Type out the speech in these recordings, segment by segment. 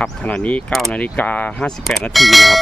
นะครับขณะนี้9นาฬิกา58 นาทีนะครับ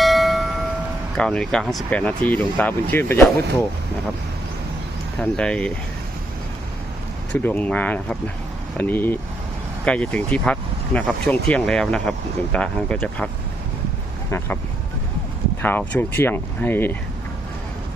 9นาฬิกา58 นาทีหลวงตาบุญชื่นปัญญาพุทโธนะครับ ท่านได้ทุดงมานะครับนะตอนนี้ใกล้จะถึงที่พักนะครับ ช่วงเที่ยงแล้วนะครับหลวงตาท่านก็จะพักนะครับเท้าช่วงเที่ยงให้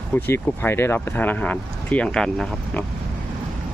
ผู้ชีพกู้ภัยได้รับประทานอาหารเที่ยงกันนะครับเนาะ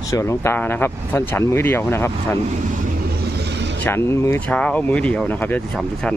ส่วนหลวงตานะครับ ท่านฉันมื้อเดียวนะครับฉัน ฉันมื้อเช้ามื้อเดียวนะครับญาติธรรมทุกท่าน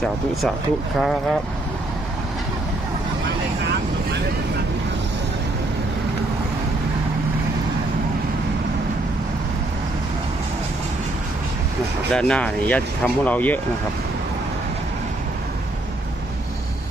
สาธุสาธุครับนะครับด้านหน้าเนี่ญาติธรรมของเราเยอะนะครับ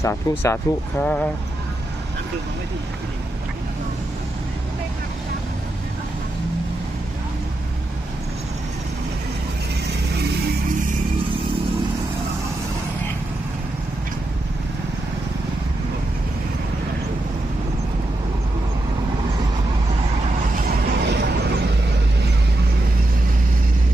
สาธุสาธุครับ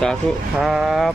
สาธุครับ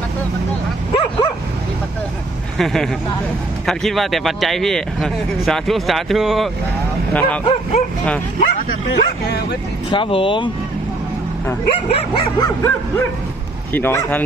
ปัตเตอร์ปัตเตอร์ครับมีปัตเตอร์ท่านคิดว่าแต่ปัจจัยพี่ สาธุ สาธุ นะครับครับผม พี่น้องท่าน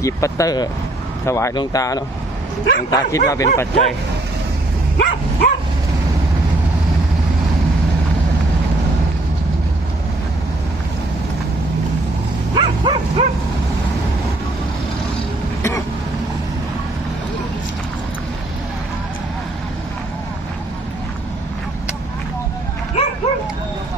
หยิบปัตเตอร์ถวายดวงตาเนาะดวงตาคิดว่าเป็นปัจจัย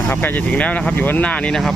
นะครับ ใกล้จะถึงแล้วนะครับ อยู่ข้างหน้านี้นะครับ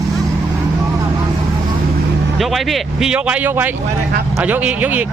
ยกไว้พี่ พี่ยกไว้ยกไว้ไว้เลยครับอะยกอีกยกอีก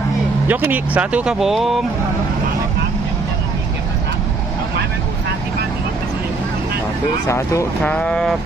ยกขึ้นอีกสาธุครับผมเอาไม้ไปบูชาที่บ้านที่วัดกระสิบสาธุสาธุครับ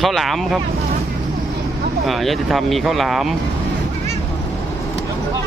ข้าวหลามครับอ่าญาติธรรมมีข้าวหลาม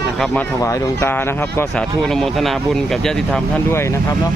นะครับมาถวายดวงตานะครับ ก็สาธุนโมทนาบุญกับญาติธรรมท่านด้วยนะครับเนาะ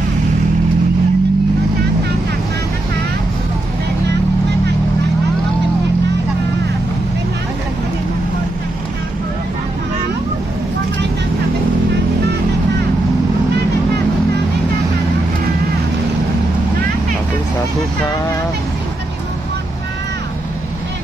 สาธุสาธุครับ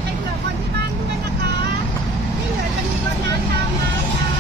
ไปเผื่อคนที่บ้านด้วยนะคะ ที่เหลือจะมีรถน้ำตามมาค่ะ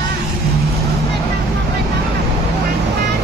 ไปทำมาไปทำกับทางบ้าน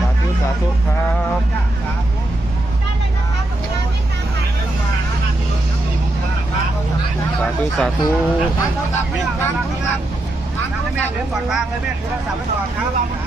สาธุสาธุครับ ได้เลยนะคะตรงนี้ไม่ตามหา สาธุสาธุ แม่เดี๋ยวก่อนวางเลยแม่ถือโทรศัพท์ไว้ก่อน ครับ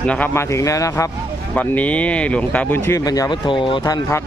นะครับมาถึงแล้วนะครับ วันนี้หลวงตาบุญชื่นปัญญาพุทโธท่านพัก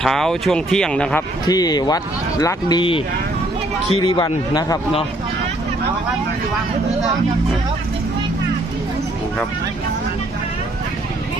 เท้าช่วงเที่ยงนะครับ ที่วัดลักดีคีรีวันนะครับเนาะครับ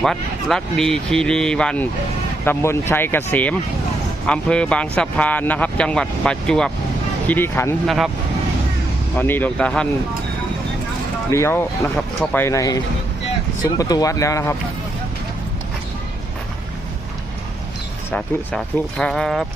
วัดลักดีคีรีวันตำบลชัยเกษมอำเภอบางสะพานนะครับ จังหวัดประจวบ คีรีขันนะครับ ตอนนี้หลวงตาท่านเลี้ยวนะครับ เข้าไปในซุ้มประตูวัดแล้วนะครับ สาธุสาธุครับ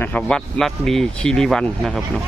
นะครับ วัดลักดีคีรีวันนะครับเนาะ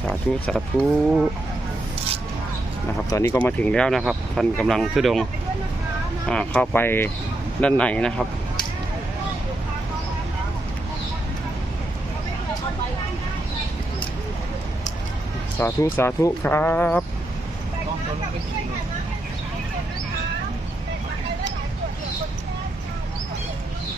สาธุสาธุนะครับ ตอนนี้ก็มาถึงแล้วนะครับ ท่านกำลังทุดงอ่าเข้าไปด้านในนะครับาธุสาธุครับ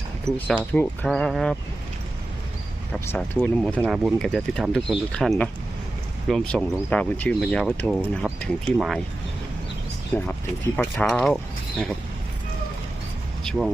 สาธุสาธุครับ กับสาธุนโมทนาบุญกับญาติธรรมทุกคนทุกท่านเนาะรวมส่งหลวงตาบุญชื่นปัญญาวัฒโธนะครับ ถึงที่หมายนะครับ ถึงที่พักเท้านะครับ ช่วง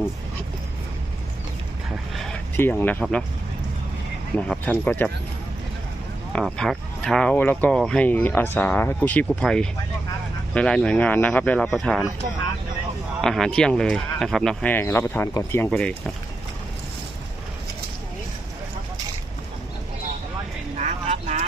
เที่ยงนะครับเนาะนะครับ ท่านก็จะพักเท้าแล้วก็ให้อาสากู้ชีพกู้ภัยหลายหน่วยงานนะครับ ได้รับประทานอาหารเที่ยงเลยนะครับเนาะให้รับประทานก่อนเที่ยงไปเลยนะครับ น้ำครับน้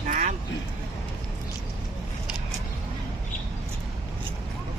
ำน้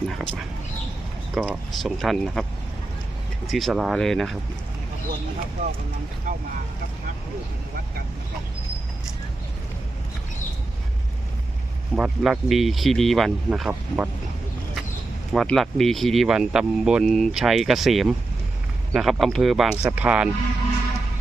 นะครับ ก็ส่งท่านนะครับ ถึงที่ศาลาเลยนะครับำขบวนนะครับก็กำลังจะเข้ามาครับพักอยู่ในวัดกันนะครับวัดลักดีคีรีวันนะครับ วัดวัดลักดีคีรีวันตำบลชัยเกษมนะครับอำเภอบางสะพาน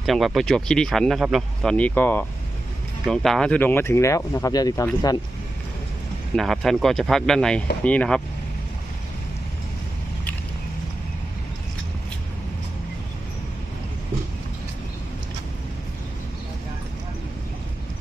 จังหวัดประจวบคีรีขันธ์นะครับเนาะตอนนี้ก็ หลวงตาท่านทุดงค์มาถึงแล้วนะครับญาติธรรมทุกท่านนะครับ ท่านก็จะพักด้านในนี้นะครับ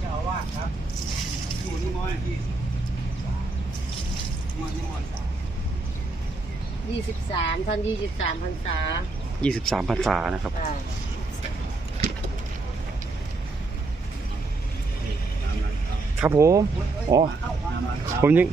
เจ้าอาวาสครับอยู่นี่มอยที่มอยนี่มอยยี่สิบสามท่านยี่สิบสามพรรษา23พรรษานะครับ อ่า ครับผมอ๋อผมยัง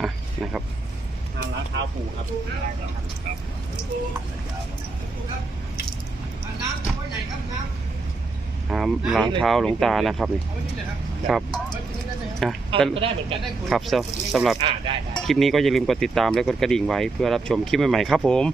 อะนะครับทางร้านเท้าปู่ครับน้ำล้างเท้าหลวงตานะครับนี่ครับนะแต่ก็ได้เหมือนกันครับสสำหรับอ่าได้ได้คลิปนี้ก็อย่าลืมกดติดตามและกดกระดิ่งไว้เพื่อรับชมคลิปใหม่ๆครับผม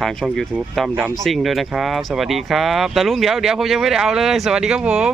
ทางช่อง YouTube ตั้มดำซิ่งด้วยนะครับ สวัสดีครับ แต่ลุงเดี๋ยวเดี๋ยวผมยังไม่ได้เอาเลย สวัสดีครับผม